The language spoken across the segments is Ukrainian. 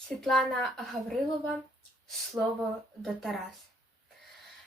Світлана Гаврилова Слово до Тараса.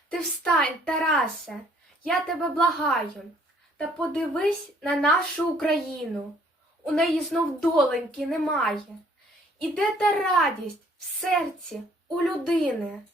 Ти встань, Тарасе, я тебе благаю, та подивись на нашу Україну. У неї знов доленьки немає. І де та радість в серці у людини?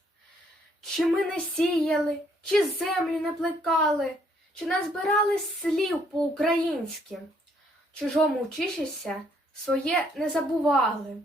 Чи ми не сіяли, чи землю не плекали, чи назбирали слів по-українськи? Чужому вчишся, своє не забували.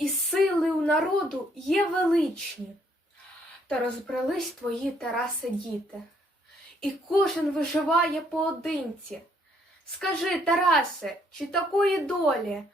І сили у народу є величні. Та розбрались твої Тараси діти, і кожен виживає поодинці. Скажи, Тарасе, чи такої долі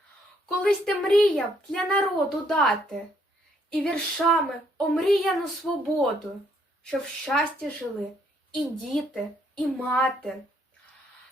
колись ти мріяв для народу дати, і віршами омріяну свободу, щоб в щасті жили і діти, і мати.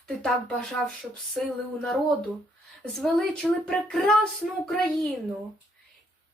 Ти так бажав, щоб сили у народу звеличили прекрасну Україну,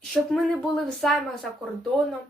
щоб ми не були в займах за кордоном,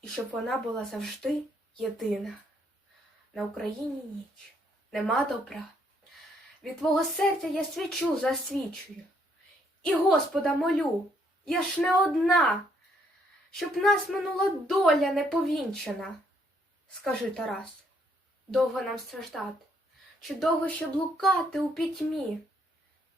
і щоб вона була завжди єдина. На Україні ніч, нема добра. Від твого серця я свічу засвічую. І Господа молю, я ж не одна, щоб нас минула доля неповінчена. Скажи, Тарас, довго нам страждати, чи довго ще блукати у пітьмі?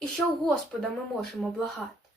І що у Господа ми можемо благати?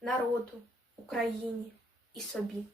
Народу, Україні і собі.